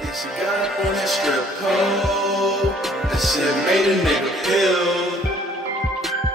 Then she got up on that strip pole. That shit made a nigga feel.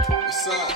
What's up?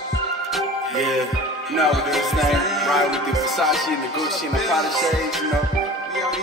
Yeah, you know this thing. Ride with the Versace and the Gucci and the Prada shades, you know.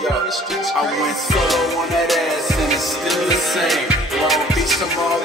Yo, I went solo on that ass and it's still the same. Long Beach to all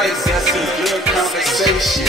That's some good conversation.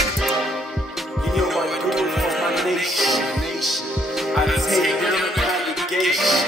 You know I do it for my nation. I take down the congregation.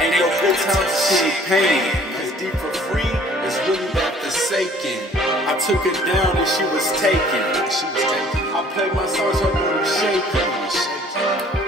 Ain't no good to pain. It's deep for free, it's really that forsaken. I took her down and she was taken. She was taken. I played my songs, her was shaking.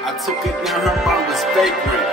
I took it down, her mind was vagrant.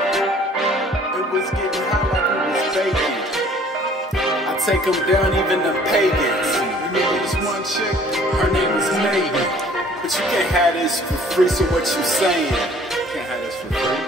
It was getting take them down, even the pagans. Remember this one chick? Her name was Megan. But you can't have this for free, so what you saying? Can't have this for free.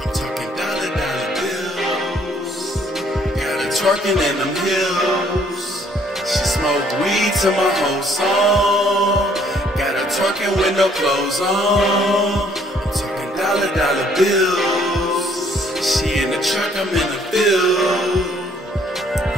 I'm talking dollar dollar bills. Got her twerking in them hills. She smoked weed to my whole song. Got her twerking with no clothes on. I'm talking dollar dollar bills. She in the truck, I'm in the field.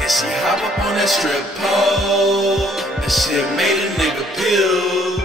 And she hop up on that strip pole. That shit made a nigga peel.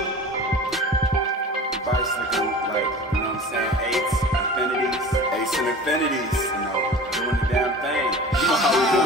Bicycle, like, you know what I'm saying? Eights, infinities, eights and infinities, you know, doing the damn thing. You know how we do